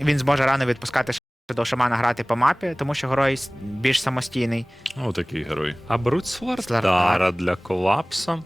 він зможе рано відпускати до шамана грати по мапі, тому що герой більш самостійний. О, такий герой. А беруть Слардара для колапса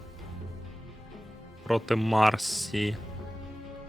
проти Марсі.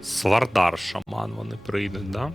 Слардар шаман вони прийдуть, да?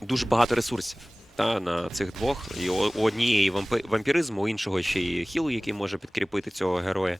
дуже багато ресурсів та, на цих двох. І у однієї вампи- вампіризм, у іншого ще й хіл, який може підкріпити цього героя.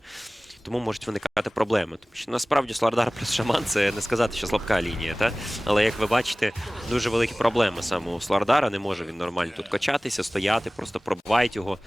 Тому можуть виникати проблеми. Тому що насправді Слардар плюс шаман це не сказати, що слабка лінія, та? але як ви бачите, дуже великі проблеми саме у Слардара. Не може він нормально тут качатися, стояти, просто пробивають його.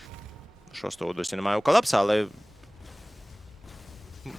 Шостого досі немає у колапса, але.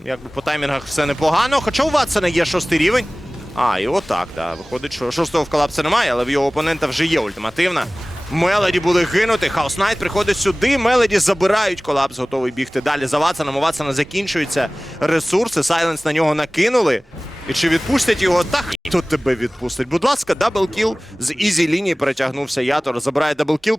Якби по таймінгах все непогано. Хоча у Ватсона є шостий рівень. А, і отак, да. Виходить, що шостого в колапса немає, але в його опонента вже є ультимативна. Мелоді буде гинути. Хаус Найт приходить сюди. Мелоді забирають колапс, готовий бігти далі за Ватсоном. У Ватсона закінчуються ресурси. Сайленс на нього накинули. І чи відпустять його? Та хто тебе відпустить? Будь ласка, даблкіл з ізі лінії перетягнувся Ятор. Забирає даблкіл.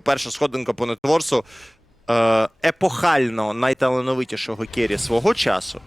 Перша сходинка по нетворсу е, епохально найталановитішого кері свого часу.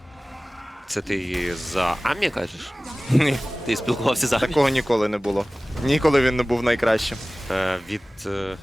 Це ти за Амі кажеш? Ні, Ти спілкувався з Амі? такого ніколи не було. Ніколи він не був найкращим. Е, від, е,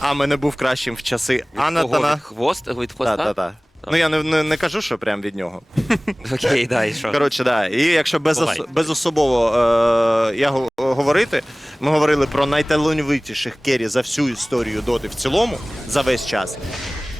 А ми не був кращим в часи від кого? Анатана. Від хвост? Від хвоста? Та, та, та. Ну я не, не, не кажу, що прям від нього. Окей, да, і що? Коротше, да. І якщо без, Бувай. безособово е, я го- говорити, ми говорили про найталановитіших кері за всю історію доти в цілому за весь час.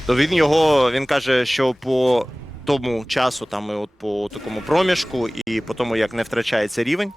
То він його він каже, що по тому часу, там і от по такому проміжку, і по тому, як не втрачається рівень.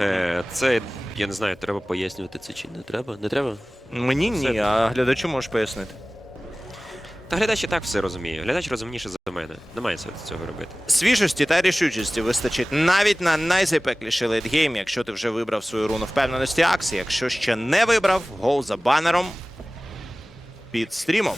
Е, це, я не знаю, треба пояснювати це чи не треба? Не треба? Мені ні, а глядачу можеш пояснити. Та глядач і так все розуміє. Глядач розумніше за мене. Немає сенсу цього робити. Свіжості та рішучості вистачить навіть на найзапекліший лейтгейм, якщо ти вже вибрав свою руну впевненості акції. Якщо ще не вибрав, гол за банером під стрімом.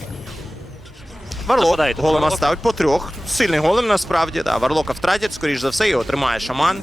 Варлок Нападає тут голема Варлок. ставить по трьох. Сильний голем насправді. Да. Варлока втратять, скоріш за все, його тримає шаман.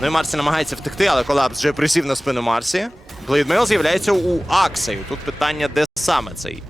Ну і Марсі намагається втекти, але колапс вже присів на спину Марсі. Блейдмейл з'являється у Аксею. Тут питання, де саме цей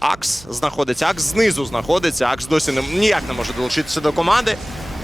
Акс знаходиться. Акс знизу знаходиться. Акс досі не, ніяк не може долучитися до команди.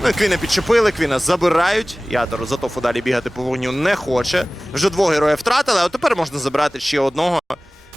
Ну, і Квіна підчепили, Квіна забирають. Ядор за тофу далі бігати по вогню не хоче. Вже двох героїв втратили, а тепер можна забрати ще одного.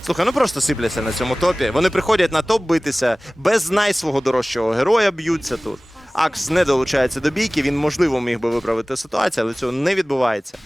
Слухай, ну просто сипляться на цьому топі. Вони приходять на топ битися, без най свого дорожчого героя б'ються тут. Акс не долучається до бійки, він, можливо, міг би виправити ситуацію, але цього не відбувається.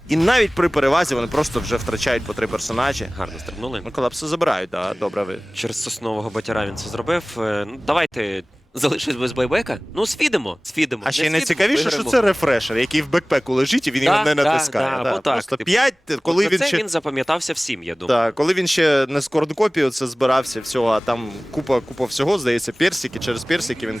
І навіть при перевазі вони просто вже втрачають по три персонажі. Гарно стрибнули. Ну, колапси забирають, да, добре ви. Через соснового батяра він це зробив. Е, Ну, давайте залишись без байбека. Ну, сфідимо, сфідимо. А ще Не найцікавіше, що це рефрешер, який в бекпеку лежить і він його не натискає. да, так, Просто типу. 5, коли він це ще. він запам'ятався всім, я думаю. Да, коли він ще не з кордкопію це збирався всього, а там купа, купа всього, здається, персики. Через персики він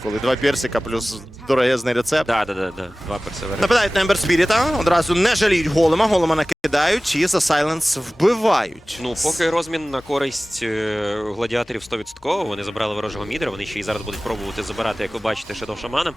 коли два персика плюс дорогезний рецепт. Да, да, да. Два персевери. Нападають на Ембер Спіріта, одразу не жаліють голема, голема накидають і за Сайленс вбивають. Ну, поки розмін на користь е, гладіаторів 100%, вони забрали ворожого мідера, вони ще й зараз будуть пробувати забирати, як ви бачите, Shadow Шамана.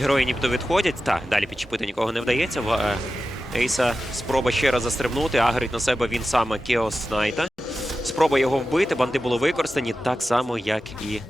Герої нібито відходять. Так, далі підчепити нікого не вдається. Е, Ейса спроба ще раз застрибнути, агрить на себе він саме Кеос Найта. Спроба його вбити, банди були використані так само, як і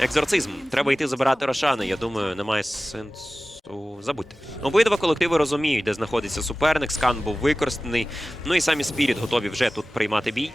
екзорцизм. Треба йти забирати Рошани. Я думаю, немає сенсу. Забудьте. Обидва колективи розуміють, де знаходиться суперник. Скан був використаний. Ну і самі Спіріт готові вже тут приймати бій.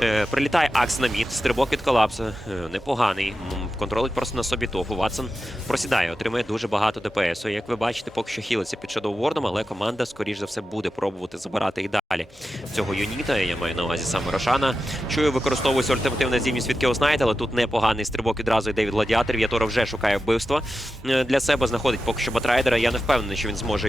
Е, прилітає Акс на мід, стрибок від колапса. Е, непоганий. Контролить просто на собі тофу. Ватсон просідає, отримує дуже багато ДПСу. Як ви бачите, поки що хілиться під Shadow але команда, скоріш за все, буде пробувати забирати і далі цього юніта. Я маю на увазі саме Рошана. Чую, використовується ультимативна здібність від Knight, але тут непоганий стрибок відразу йде від гладіаторів. Ятора вже шукає вбивства е, для себе. Знаходить поки що Батрайдера. Я не впевнений, що він зможе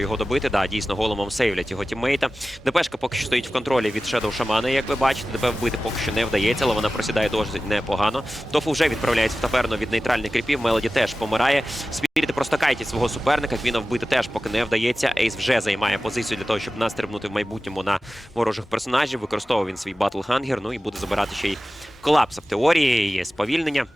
його добити. Да, дійсно, голомом сейвлять його тіммейта. ДПшка поки що стоїть в контролі від Shadow Шамана, як ви бачите. ДП вбити поки що не вдається, але вона просідає досить непогано. Тофу вже відправляється в таверну від нейтральних кріпів. Мелоді теж помирає. Спіріти просто кайтять свого суперника. Квіна вбити теж поки не вдається. Ейс вже займає позицію для того, щоб настрибнути в майбутньому на ворожих персонажів. Використовує він свій батл хангер. Ну і буде забирати ще й колапса. В теорії є сповільнення.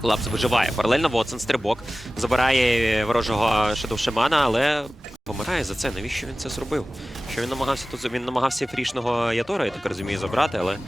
Колапс виживає. Паралельно Вотсон стрибок забирає ворожого шедовшемана, але помирає за це. Навіщо він це зробив? Що він намагався тут він намагався фрішного Ятора, я так розумію, забрати, але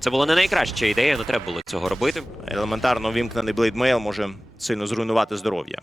це була не найкраща ідея, не треба було цього робити. Елементарно вімкнений блейдмейл може сильно зруйнувати здоров'я.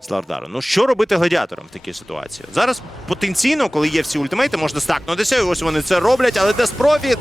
Слардару. Ну що робити гладіаторам в такій ситуації? Зараз потенційно, коли є всі ультимейти, можна стакнутися, і ось вони це роблять, але Деспрофіт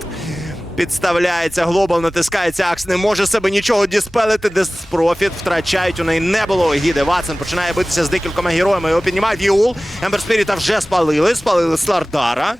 підставляється, глобал натискається, Акс не може себе нічого діспелити. Деспрофіт втрачають у неї не було. Гіде Ватсон починає битися з декількома героями. Його піднімають Юл. Ембер Спіріта вже спалили, спалили Слардара.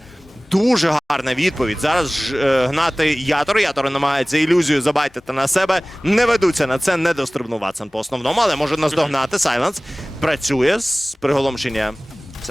Дуже гарна відповідь. Зараз ж, е, гнати Ятор. Ятор намагається ілюзію забайтити на себе. Не ведуться на це, не дострибнув Ватсон по основному, але може наздогнати. Сайленс працює з приголомшення.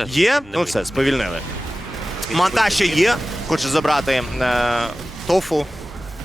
Є, ну все, сповільнили. Манта ще є, хоче забрати е, тофу.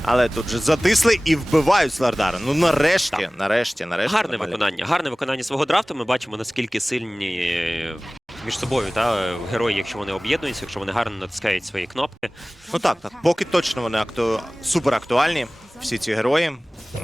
Але тут же затисли і вбивають Слардара. Ну нарешті, нарешті, нарешті. Гарне нормально. виконання. Гарне виконання свого драфту. Ми бачимо, наскільки сильні між собою та, герої, якщо вони об'єднуються, якщо вони гарно натискають свої кнопки. Ну так, так. Поки точно вони акту... суперактуальні, всі ці герої.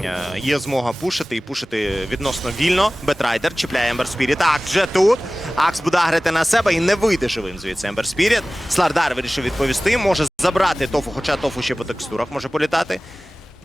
Е, є змога пушити і пушити відносно вільно. Бетрайдер чіпляє Ембер Спіріт. Так, вже тут. Акс буде агрити на себе і не вийде живим звідси Ембер Спіріт. Слардар вирішив відповісти. Може забрати тофу, хоча тофу ще по текстурах може політати.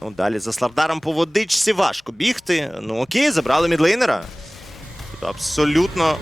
Ну, далі за Слардаром по водичці важко бігти. Ну окей, забрали мідлейнера. Тут абсолютно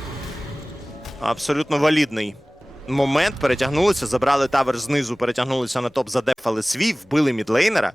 абсолютно валідний момент. Перетягнулися, забрали тавер знизу, перетягнулися на топ, задефали свій, вбили мідлейнера.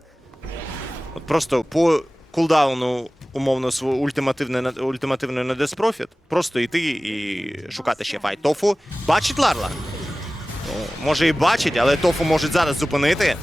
От просто по кулдауну, умовно, свого ультимативне, ультимативної на Деспрофіт. Просто йти і шукати ще файт. Тофу бачить Ларла? Ну, може і бачить, але Тофу можуть зараз зупинити.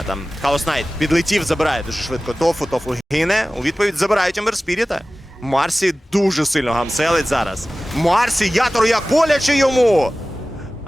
А там Хаос Найт підлетів, забирає дуже швидко Тофу, Тофу гине. У відповідь забирають Ембер Спіріта. Марсі дуже сильно гамселить зараз. Марсі, Ятор як боляче йому!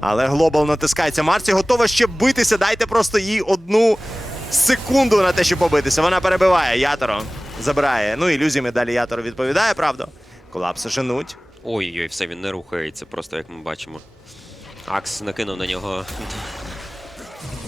Але Глобал натискається. Марсі готова ще битися. Дайте просто їй одну секунду на те, щоб побитися. Вона перебиває Яторо. Забирає. Ну, ілюзіями далі Ятор відповідає, правда. Колапси женуть. Ой-ой, все він не рухається, просто як ми бачимо. Акс накинув на нього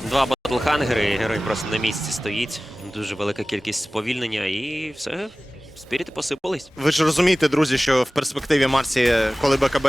два батлхангери, і герой просто на місці стоїть. Дуже велика кількість сповільнення, і все. Спіріти посипались. Ви ж розумієте, друзі, що в перспективі Марсі, коли БКБ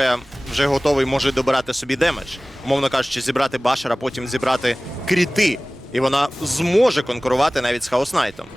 вже готовий, може добирати собі демедж. Умовно кажучи, зібрати башера, потім зібрати кріти. І вона зможе конкурувати навіть з Хаос Найтом.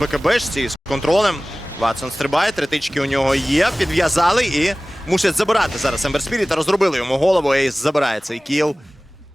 БКБшці з контролем. Ватсон стрибає, тритички у нього є, підв'язали і мусять забирати зараз Ембер Спіріт. Розробили йому голову, Ейс забирає цей кіл.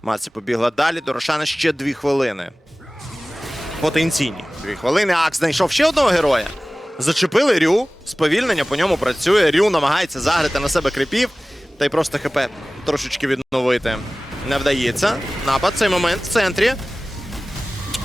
Марсі побігла далі. До Рошана ще дві хвилини. Потенційні дві хвилини. Акс знайшов ще одного героя. Зачепили Рю, сповільнення по ньому працює. Рю намагається загрити на себе крипів, та й просто ХП трошечки відновити не вдається. Напад цей момент в центрі.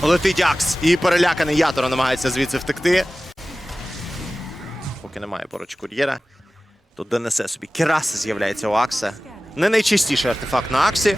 Летить Акс і переляканий Ятора намагається звідси втекти. Поки немає поруч кур'єра. Тут донесе собі Кераса з'являється у Акса. Не найчастіший артефакт на Аксі,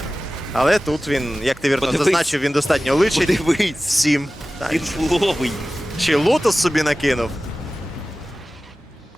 але тут він, як ти вірно Подивись. зазначив, він достатньо личить. Подивись. Сім. Так. Він фуловий. Чи лотос собі накинув?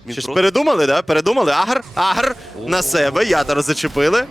Він Щось просто- передумали, да? Передумали. Агр, агр на себе. Ятора зачепили.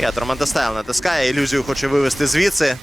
Ятор Мантастайл натискає, ілюзію хоче вивести звідси.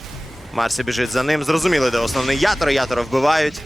Марсі біжить за ним. Зрозуміли, де основний ятор. Ятора вбивають.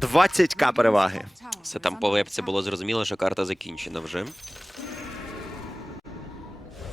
20к переваги. Все там по вебці було зрозуміло, що карта закінчена вже.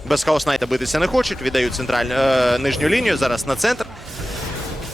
Без хаос Найта битися не хочуть. Віддають центральну е, нижню лінію. Зараз на центр.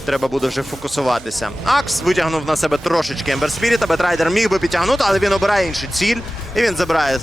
Треба буде вже фокусуватися. Акс витягнув на себе трошечки Ембер Спіріта. Бетрайдер міг би підтягнути, але він обирає іншу ціль. І він забирає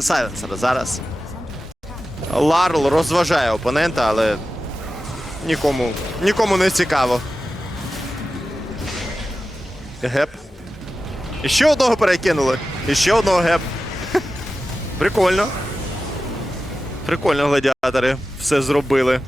Сайленсера зараз. Ларл розважає опонента, але нікому, нікому не цікаво. Геп. І ще одного перекинули. І ще одного геп. Прикольно. Прикольно, гладіатори все зробили.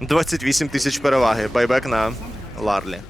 28 тисяч переваги. Байбек на Ларлі.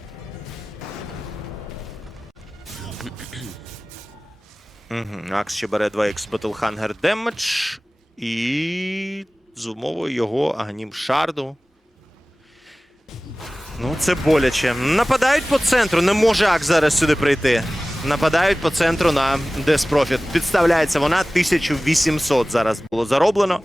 Акс ще бере 2х Battlehanger Damage. І з умовою його Агнім Шарду. Ну, це боляче. Нападають по центру. Не може Ак зараз сюди прийти. Нападають по центру на Деспрофіт. Підставляється вона 1800 зараз було зароблено.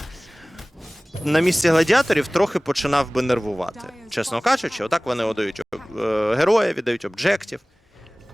На місці гладіаторів трохи починав би нервувати. Чесно кажучи, отак вони віддають е, героя, віддають об'єктів.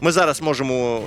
Ми зараз можемо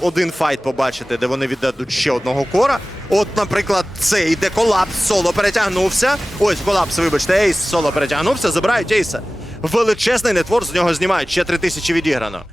один файт побачити, де вони віддадуть ще одного кора. От, наприклад, цей, де колапс соло перетягнувся. Ось колапс, вибачте, ейс соло перетягнувся, забирають ейса. Величезний нетвор з нього знімають, ще 3000 відіграно.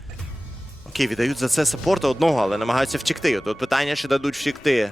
окей, віддають за це саппорта одного, але намагаються втікти. Тут питання, чи дадуть втікти.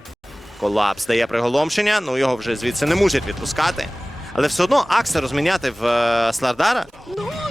Колапс дає приголомшення, ну його вже звідси не можуть відпускати. Але все одно Акса розміняти в е, Слардара,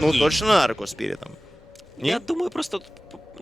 ну ні. точно на руку Спірітом. Ні? Я думаю, просто.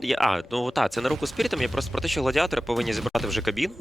Я, а, ну так, це на руку спірітом. Я просто про те, що гладіатори повинні зібрати вже кабіну.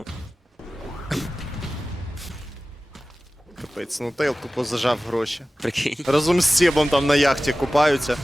Капець, ну Тейл тупо зажав гроші. Прикинь. Разом з Сєбом там на яхті купаються.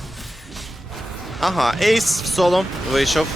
Ага, Ейс в соло вийшов.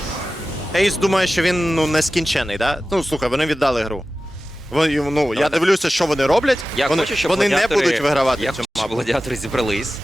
Ейс думає, що він ну, нескінчений, да? Ну, слухай, вони віддали гру. Вони, ну, я так. дивлюся, що вони роблять. Я вони хочу, щоб вони не гладіатори- будуть вигравати Я цю хочу, щоб мапу. гладіатори зібрались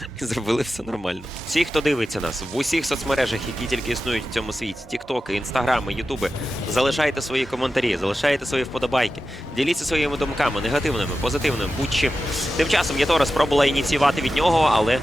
зробили все нормально. Всі, хто дивиться нас в усіх соцмережах, які тільки існують в цьому світі, тіктоки, інстаграми, ютуби, залишайте свої коментарі, залишайте свої вподобайки, діліться своїми думками, негативними, позитивними, будь-чим. Тим часом Єтора спробувала ініціювати від нього, але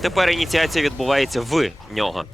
тепер ініціація відбувається в нього.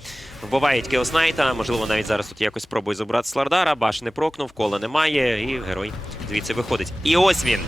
Вбивають Кеос Найта, можливо, навіть зараз тут якось спробує забрати Слардара, баш не прокнув, кола немає, і герой звідси виходить. І ось він.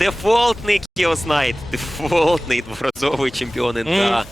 Дефолтний Кіос Найт. Дефолтний дворазовий чемпіон НК.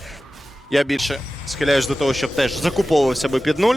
Я більше схиляюсь до того, щоб теж закуповувався би під нуль.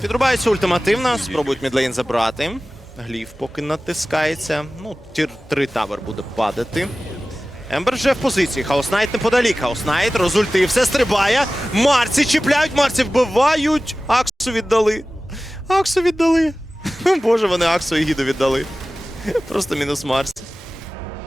Підрубаються ультимативно, спробують мідлейн забрати. Гліф поки натискається. Ну, тір 3 тавер буде падати. Ембер вже в позиції. Хаоснайт неподалік. Хаоснайт розульти, все стрибає. Марці чіпляють, Марці вбивають. Аксу віддали. Аксу віддали. Боже, вони Аксу і Гіду віддали. Просто мінус Марсі.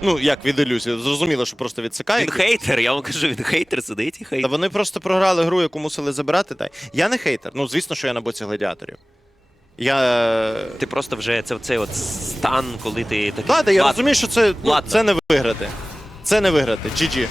Ну, як від ілюзії. Зрозуміло, що просто відсикає. Він хейтер, я вам кажу, він хейтер сидить і Та хейтер. вони просто програли гру, яку мусили забирати. Та... Я не хейтер. Ну, звісно, що я на боці гладіаторів. Я. Ти просто вже це цей от стан, коли ти такий. Да, я «Ладно, розумію, що це, ну, Ладно. це не виграти. Це не виграти. GG.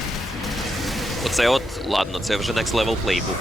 Оце от, ладно, це вже next level play був.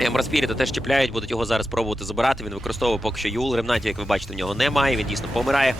Ембра Спіріта теж чіпляють, будуть його зараз пробувати забирати. Він використовує поки що Юл. Ремнатів, як ви бачите, в нього немає. Він дійсно помирає.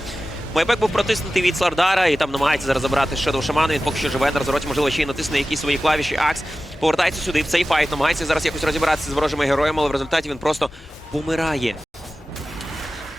Майбек був протиснутий від Слардара, і там намагається зараз забрати Shadow Шамана. Він поки що живе на розвороті, можливо, ще й натисне якісь свої клавіші. Акс повертається сюди в цей файт, намагається зараз якось розібратися з ворожими героями, але в результаті він просто помирає.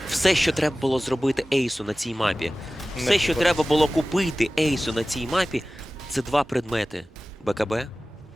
Все, що треба було зробити Ейсу на цій мапі, все, що треба було купити Ейсу на цій мапі, це два предмети: БКБ,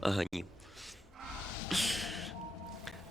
ага, ні.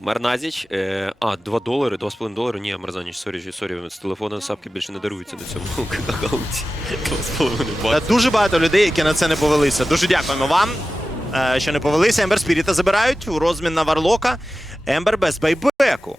Марназіч, е, а, 2 долари, 2,5 долари. Ні, Марзаніч, сорі, сорі, з телефона сапки більше не даруються на цьому аккаунті. 2,5 бакса. Дуже багато людей, які на це не повелися. Дуже дякуємо вам, е, що не повелися. Ембер Спіріта забирають у розмін на Варлока. Ембер без байбеку.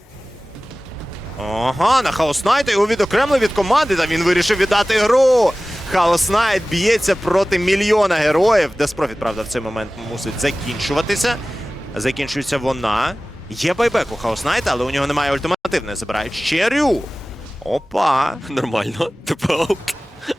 Ага, на Хаос Найта його відокремили від команди, та він вирішив віддати гру. Хаос Найт б'ється проти мільйона героїв. Деспрофіт, правда, в цей момент мусить закінчуватися. Закінчується вона. Є байбек у Хаос Найта, але у нього немає ультимативної. Забирають ще Рю. Опа. Нормально. Типа.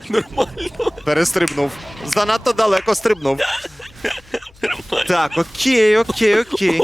Нормально. Перестрибнув. Занадто далеко стрибнув. Так, окей, окей, окей.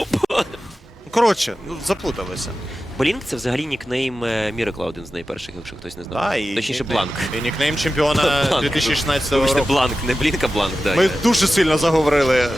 Коротше, ну заплуталися. Блінк це взагалі нікнейм е, Miracle, один з найперших, якщо хтось не знає. Да, і Точніше, нікнейм- Бланк. І нікнейм чемпіона Бланк. 2016 Вибачте, року. Бланк, не Блінк, а Бланк, да. Ми я- дуже сильно заговорили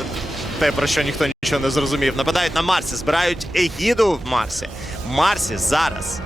те, про що ніхто нічого не зрозумів. Нападають на Марсі, збирають Егіду в Марсі. Марсі зараз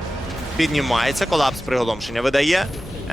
піднімається, колапс приголомшення видає.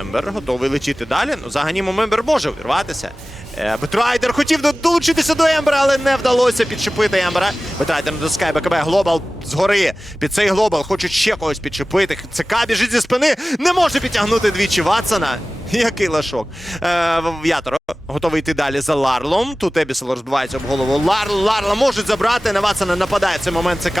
Ембер готовий летіти далі. Ну, за ганімом Ембер може увірватися. Е, Бетрайдер хотів долучитися до Ембера, але не вдалося підчепити Ембера. Бетрайдер натискає БКБ Глобал згори. Під цей глобал хочуть ще когось підчепити. ЦК біжить зі спини, не може підтягнути двічі Ватсона. Який лашок. Е, В'яторо готовий йти далі за Ларлом. Тут Ебісел розбивається об голову. Ларл, Ларла можуть забрати. На Ватсона нападає в цей момент ЦК.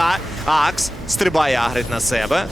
Акс стрибає, агрить на себе.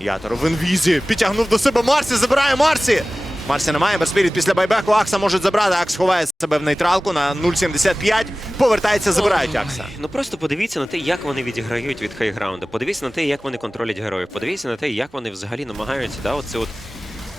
Яторо в інвізі. Підтягнув до себе Марсі, забирає Марсі. Марсі немає, Берспіріт після байбеку Акса можуть забрати. Акс ховає себе в нейтралку на 0.75. Повертається, забирають Акса. Ну просто подивіться на те, як вони відіграють від хайграунду. Подивіться на те, як вони контролять героїв. Подивіться на те, як вони взагалі намагаються, да, оце от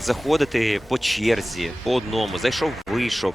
заходити по черзі, по одному. Зайшов, вийшов.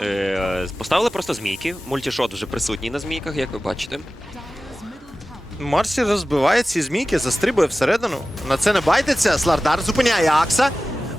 Е, поставили просто змійки. Мультішот вже присутній на змійках, як ви бачите. Марсі розбиває ці змійки, застрибує всередину. На це не байтеться. Слардар зупиняє Акса.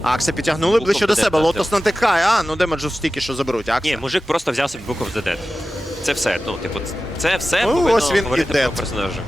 Акса підтягнули Book ближче до себе. Лотос натикає. А, ну демеджу стільки, що заберуть. Акса. Ні, мужик просто взяв собі Book of the Dead. Це все. Ну, типу, це все Ну, повинно ось він і говорити dead. про персонажа.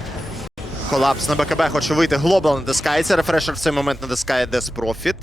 Колапс на БКБ хоче вийти. Глобал натискається. Рефрешер в цей момент натискає Profit.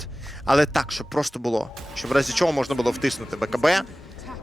Але так, щоб просто було. Щоб в разі чого можна було втиснути БКБ.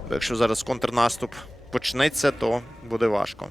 Бо якщо зараз контрнаступ почнеться, то буде важко.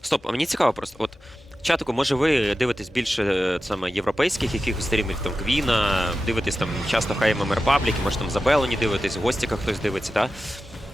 Стоп, а мені цікаво просто. От чатику, може ви дивитесь більше е, саме європейських якихось стрімів, там Квіна, дивитесь там часто ММ Репабліки, може там Забелоні дивитесь, в гостіках хтось дивиться, так?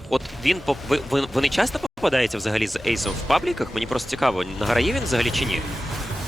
От він ви- вони часто попадаються взагалі з ейсом в пабліках? Мені просто цікаво, награє він взагалі чи ні?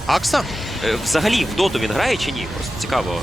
Акса? Е, Взагалі в доту він грає чи ні? Просто цікаво.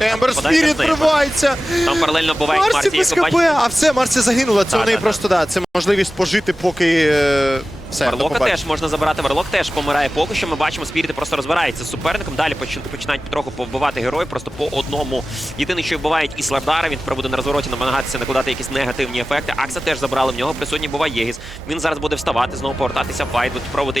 Ембер Попадайся Спіріт в вривається. Там паралельно буває Марсі Марсі, без як ви КП, бачите. а все, Марсі загинула. Це Да, у неї да, просто, да, це можливість пожити, поки е, все, Варлока теж можна забирати. Варлок теж помирає поки що. Ми бачимо, спіріти просто розбираються з суперником. Далі починають потроху повбивати героїв просто по одному. Єдине, що вбивають і Слардара, він буде на розвороті намагатися накладати якісь негативні ефекти. Акса теж забрали в нього. Присутній буває Єгіс. Він зараз буде вставати, знову повертатися в файт, буде пробувати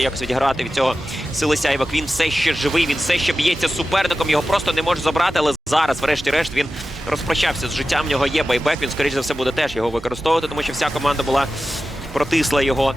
якось відіграти від цього сили сяйвок. Він все ще живий, він все ще б'ється з суперником. Його просто не можуть забрати, але зараз, врешті-решт, він розпрощався з життям. В нього є байбек. Він, скоріш за все, буде теж його використовувати, тому що вся команда була протисла його.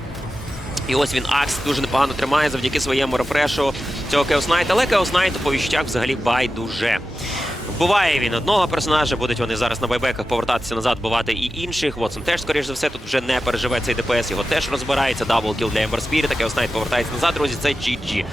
І ось він Акс дуже непогано тримає завдяки своєму рефрешу цього Knight. Але Knight по відчуттях взагалі байдуже. Вбиває він одного персонажа, будуть вони зараз на байбеках повертатися назад, вбивати і інших. Вотсон теж, скоріш за все, тут вже не переживе цей ДПС, його теж розбирається. Даблкіл для Spirit, Chaos Knight повертається назад, друзі, це GG.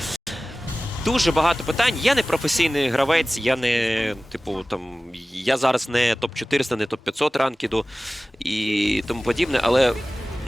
Дуже багато питань. Я не професійний гравець, я не, типу, там, я зараз не топ-400, не топ-500 ранкіду і тому подібне, але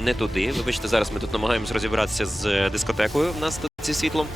не туди. Вибачте, зараз ми тут намагаємось розібратися з е, дискотекою. В нас тут зі світлом.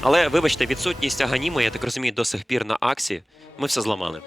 Але вибачте, відсутність Аганіми, я так розумію, до сих пір на Аксі. Ми все зламали.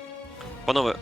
Панове,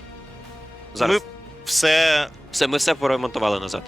зараз. Ми все Все, ми все поремонтували назад.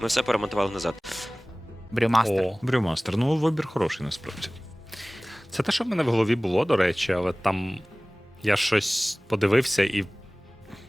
Ми все поремонтували назад. Брюмастер. О, Брюмастер. Ну, вибір хороший насправді. Це те, що в мене в голові було, до речі, але там я щось подивився і.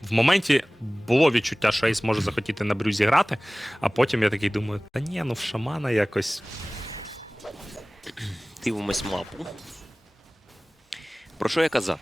В моменті було відчуття, що Ейс може захотіти на брюзі грати, а потім я такий думаю, та ні, ну в шамана якось. Дивимось мапу. Про що я казав?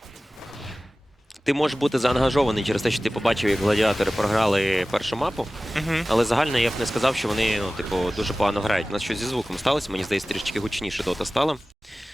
Ти можеш бути заангажований через те, що ти побачив, як гладіатори програли першу мапу, Мгм. але загально я б не сказав, що вони ну, типу, дуже погано грають. У нас щось зі звуком сталося, мені здається, трішечки гучніше дота стала.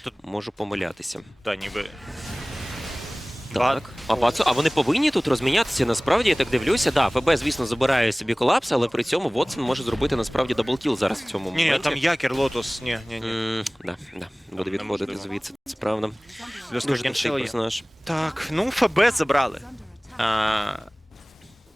Тут можу помилятися. Та ніби. Так. А Бацу, а вони повинні тут розмінятися. Насправді я так дивлюся. Да, ФБ, звісно, забирає собі колапс, але при цьому Вотсон може зробити насправді даблкіл зараз в цьому Ні, ні, там якір, лотос. Ні, ні, ні. М, да, да, буде відходити звідси, це правда. Плюс Дуже на тонкий є. персонаж. Так, ну ФБ забрали. А,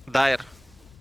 Дайр.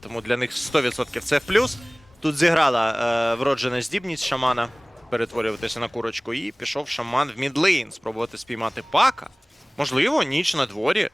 Тому для них 100% це в плюс. Тут зіграла е, вроджена здібність шамана перетворюватися на курочку, і пішов шаман в мідлейн спробувати спіймати пака. Можливо, ніч на дворі.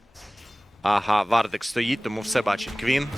Ага, Вардик стоїть, тому все бачить. Квін.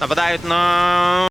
Нападають на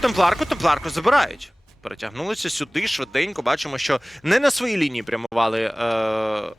темпларку, темпларку забирають. Перетягнулися сюди швиденько. Бачимо, що не на своїй лінії прямували. Е-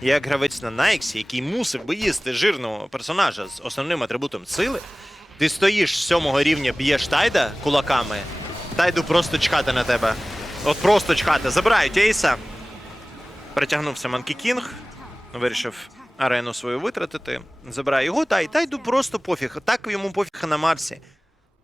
як гравець на Найксі, який мусив би їсти жирного персонажа з основним атрибутом сили, ти стоїш з сьомого рівня, б'єш Тайда кулаками, Тайду просто чхати на тебе. От просто чхати. Забирають Ейса. Притягнувся Манкі Кінг. Вирішив арену свою витратити. Забирає його, Тай. Тайду просто пофіг. Так йому пофіг на Марсі.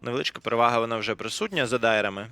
Невеличка перевага вона вже присутня за дайрами.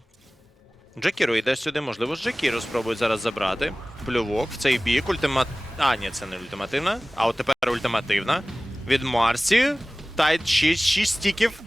Джекіру йде сюди, можливо, з Джекіру спробують зараз забрати. Плювок в цей бік. Ультимат... А, ні, це не ультимативна. А от тепер ультимативна. Від Марсі. Тайт 6, 6 стіків.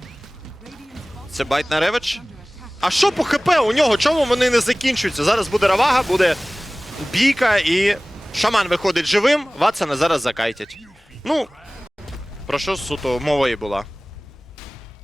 Це байт на реведж. А що по ХП у нього? Чому вони не закінчуються? Зараз буде равага, буде бійка і шаман виходить живим, Ватсона зараз закайтять. Ну, про що суто мова і була.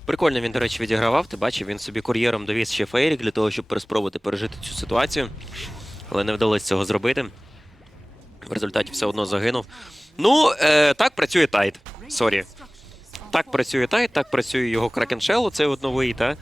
Прикольно він, до речі, відігравав. Ти бачив, він собі кур'єром довіз ще Фейрік для того, щоб спробувати пережити цю ситуацію. Але не вдалося цього зробити. В результаті все одно загинув. Ну, е, так працює Тайт. Сорі. Так працює Тайт, так працює його Кракеншел, оцей от новий, та.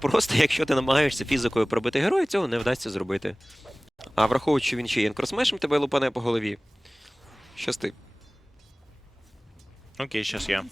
Просто якщо ти намагаєшся фізикою пробити героя, цього не вдасться зробити. А враховуючи, що він ще є інкросмешем, тебе лупане по голові. Щасти. Окей, щас я.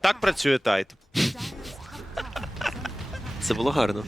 Так працює Тайт. Це було гарно.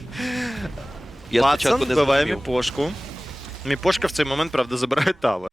Я спочатку не вбиває зрозумів. Міпошку. Міпошка в цей момент, правда, забирає тавер.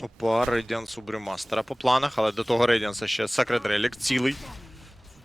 Опа, Рейдіанс у Брюмастера по планах, але до того Рейдіанса ще Sacred Relic цілий.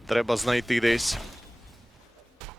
Треба знайти десь.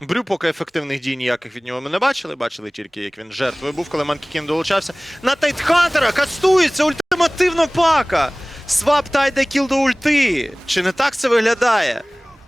Брю поки ефективних дій ніяких від нього ми не бачили. Бачили тільки, як він жертвою був, коли Манкі Кін долучався. На Тайтхантера кастується ультимативна пака! Свап Тайда кіл до ульти. Чи не так це виглядає?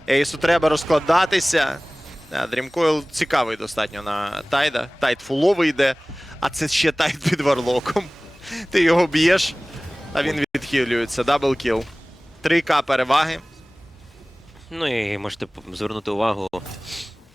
Ейсу треба розкладатися. Дрімкойл цікавий достатньо на Тайда. Тайд фуловий йде, а це ще Тайд під варлоком. Ти його б'єш, а він відхилюється. Дабл кіл. 3К переваги. Ну і можете звернути увагу.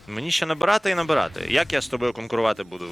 Мені ще набирати і набирати. Як я з тобою конкурувати буду,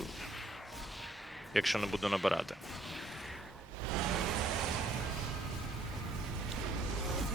якщо не буду набирати?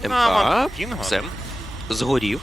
МК. Все. Згорів.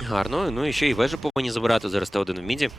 Гарно. Ну і ще і вежу повинні забирати. Зараз Т1 в міді.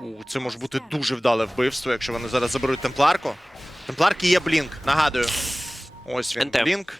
У, Це може бути дуже вдале вбивство, якщо вони зараз заберуть темпларку. Темпларки є блінк, нагадую. Ось він НТ. блінк.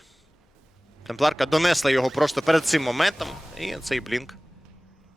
Темпларка донесла його просто перед цим моментом. І цей блінк.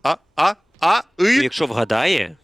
А, а, а, Ну, і. якщо вгадає,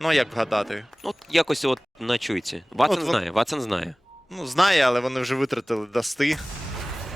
Ну як вгадати? ну якось от на чуйці. Ватсон От- знає, Ватсон знає. Ну, знає, але вони вже витратили дасти.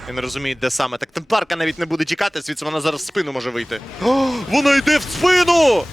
І не розуміють, де саме. Так темпларка навіть не буде тікати, звідси вона зараз в спину може вийти. О, вона йде в спину!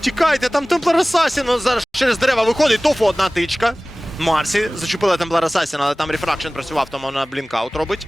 Тікайте, там Темплар Асасін ну, зараз через дерева виходить, тофу одна тичка. Марсі зачепила Темплар Асасін, але там рефракшн працював, тому вона блінкаут робить.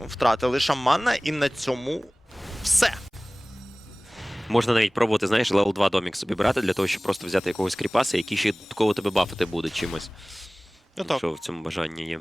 Втратили шамана, і на цьому все. Можна навіть пробувати, знаєш, левел 2 домік собі брати для того, щоб просто взяти якогось кріпаса, який ще додатково тебе бафити буде чимось. Ну так. Якщо в цьому бажанні є.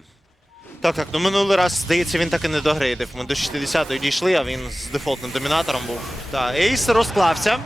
Так, так, ну минулий раз, здається, він так і не догрейдив. Ми до 60-ї дійшли, а він з дефолтним домінатором був. Так, Ейс розклався.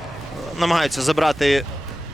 Намагається забрати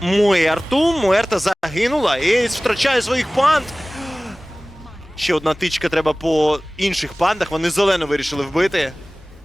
Муерту. Муерта загинула. Ейс втрачає своїх панд. Ще одна тичка треба по інших пандах. Вони зелену вирішили вбити.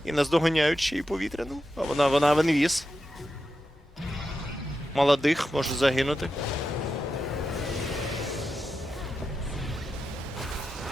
І наздоганяють ще й повітряну. А вона, вона в інвіз. Молодих може загинути.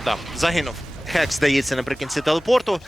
Так, загинув. Хек, здається, наприкінці телепорту.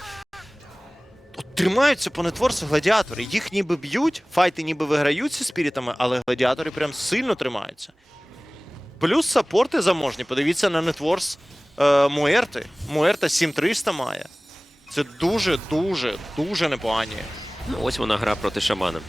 От тримаються по нетворсу гладіатори. Їх ніби б'ють, файти ніби виграються спірітами, але гладіатори прям сильно тримаються. Плюс саппорти заможні. Подивіться на нетворс е, Муерти. Муерта 7300 має. Це дуже, дуже, дуже непогані. Ну, ось вона гра проти шамана.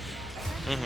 Угу.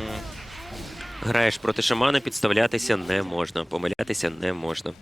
Граєш проти шамана, підставлятися не можна, помилятися не можна.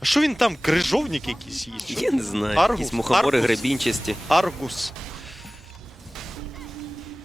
А що він там? Крижовник якийсь є? Я не знаю, Аргус, якісь мухомори Аргус. гребінчасті. Аргус.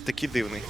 Такий дивний.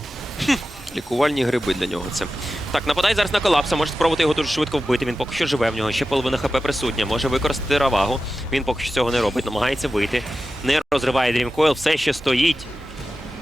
Лікувальні гриби для нього це. Так, нападай зараз на колапса, може спробувати його дуже швидко вбити. Він поки що живе в нього, ще половина хп присутня. Може використати равагу. Він поки що цього не робить, намагається вийти. Не розриває Дрімкойл, все ще стоїть.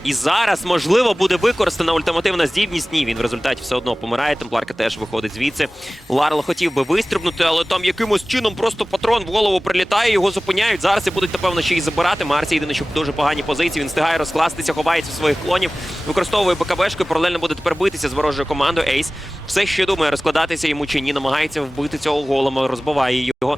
І зараз, можливо, буде використана ультимативна здібність. Ні, він в результаті все одно помирає. Темпларка теж виходить звідси. Ларл хотів би вистрибнути, але там якимось чином просто патрон в голову прилітає, його зупиняють. Зараз і будуть, напевно, ще й забирати. Марсі єдине, що в дуже погані позиції. Він встигає розкластися, ховається в своїх клонів, використовує БКБшку і паралельно буде тепер битися з ворожою командою. Ейс все ще думає розкладатися йому чи ні, намагається вбити цього голема, розбиває його.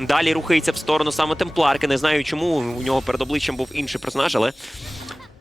Далі рухається в сторону саме темпларки. Не знаю чому. У нього перед обличчям був інший персонаж, але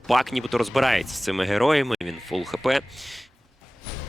Пак нібито розбирається з цими героями, він фул хп.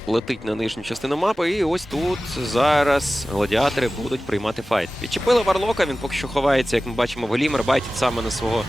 Летить на нижню частину мапи, і ось тут зараз гладіатори будуть приймати файт. Відчепили Варлока, він поки що ховається, як ми бачимо, Велімер байтить саме на свого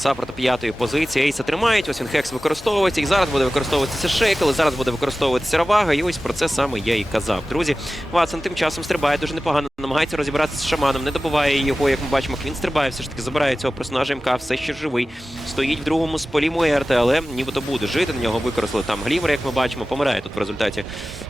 саппорта п'ятої позиції. Ейса тримають, ось він хекс використовується, і зараз буде використовуватися шейкл, і зараз буде використовуватися равага. І ось про це саме я і казав. Друзі, Ватсон тим часом стрибає дуже непогано, намагається розібратися з шаманом, не добиває його, як ми бачимо, він стрибає, все ж таки забирає цього персонажа МК, все ще живий. Стоїть в другому сполі Муерте, але нібито буде жити. На нього використали там глімер, як ми бачимо, помирає тут в результаті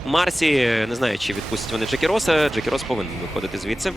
Марсі. Не знаю, чи відпустять вони Джекіроса. Джекірос повинен виходити звідси.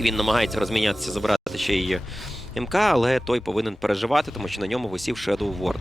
Він намагається розмінятися, забрати ще й МК, але той повинен переживати, тому що на ньому висів Shadow Ward.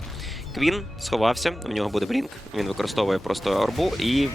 Квін сховався, у нього буде блінк. Він використовує просто орбу і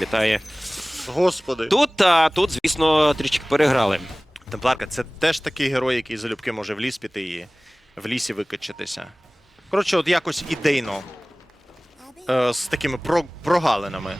літає. Господи. Тут, а тут, звісно, трішки переграли. Темпларка це теж такий герой, який залюбки може в ліс піти і в лісі викачатися. Коротше, от якось ідейно. Е, з такими прогалинами.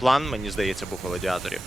План, мені здається, був у гладіаторів.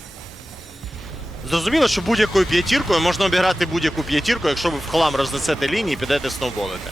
Зрозуміло, що будь-якою п'ятіркою можна обіграти будь-яку п'ятірку, якщо ви в хлам рознесете лінії і підете сноуболити.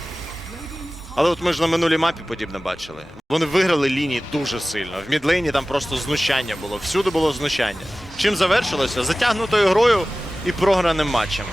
Але от ми ж на минулій мапі подібне бачили. Вони виграли лінії дуже сильно. В мідлейні там просто знущання було. Всюди було знущання. Чим завершилося? Затягнутою грою і програним матчем.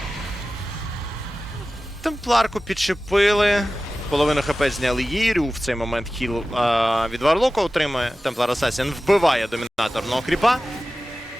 Темпларку підчепили. Половину хп зняли їй. Рю в цей момент хіл а, від Варлока отримує. Темплар Асасін вбиває домінаторного кріпа.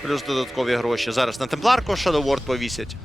Плюс додаткові гроші. Зараз на темпларку Ward повісять.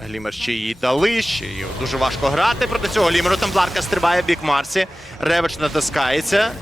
Глімер ще її дали, ще її дуже важко грати проти цього. Глімеру Темпларка стрибає бік Марсі. Ревич натискається.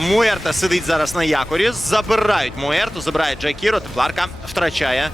Муерта сидить зараз на якорі. Забирають Муерту, забирають Джайкіро. Темпларка втрачає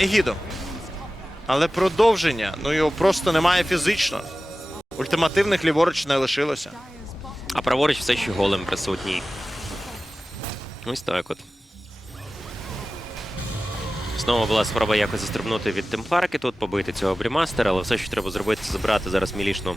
Егіду. Але продовження, ну його просто немає фізично. Ультимативних ліворуч не лишилося. А праворуч все ще голем присутній. Ось так от. Знову була спроба якось застрибнути від темпларки тут, побити цього брімастера, але все, що треба зробити, це забрати зараз мілішну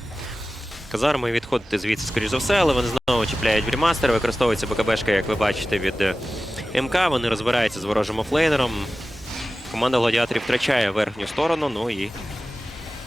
казарму і відходити звідси, скоріш за все, але вони знову чіпляють брімастера, використовується БКБшка, як ви бачите, від е, МК. Вони розбираються з ворожим офлейнером. Команда гладіаторів втрачає верхню сторону, ну і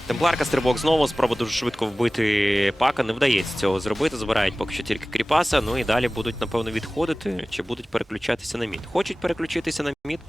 Темпларка стрибок знову, спроба дуже швидко вбити пака. Не вдається цього зробити. Забирають поки що тільки кріпаса. Ну і далі будуть, напевно, відходити чи будуть переключатися на мід. Хочуть переключитися на мід.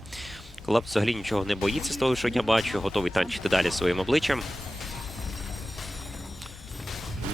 Колапс взагалі нічого не боїться з того, що я бачу, готовий танчити далі своїм обличчям.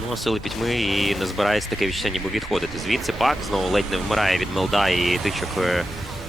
Ну, а сили пітьми і не збирається таке відчуття, ніби відходити. Звідси пак знову ледь не вмирає від мелда і тичок е,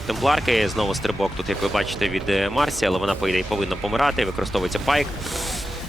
темпларки. Знову стрибок тут, як ви бачите, від е, Марсі, але вона, по ідеї, повинна помирати. Використовується пайк.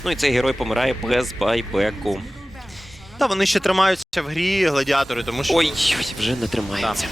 Ну і цей герой помирає без байбеку. Та вони ще тримаються в грі гладіатори, тому що Ой, ой, вже не тримається.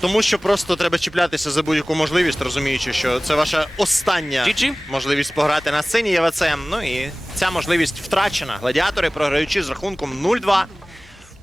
Тому що просто треба чіплятися за будь-яку можливість, розуміючи, що це ваша остання GG. можливість пограти на сцені ЄВЦМ. Ну і ця можливість втрачена. Гладіатори, програючи з рахунком 0-2,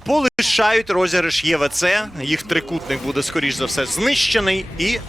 полишають розіграш ЄВЦ. Їх трикутник буде, скоріш за все, знищений. І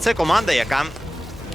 це команда, яка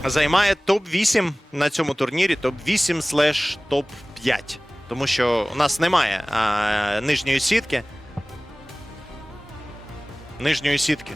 займає топ-8 на цьому турнірі, топ-8 слеш топ-5. Тому що у нас немає а, нижньої сітки. Нижньої сітки.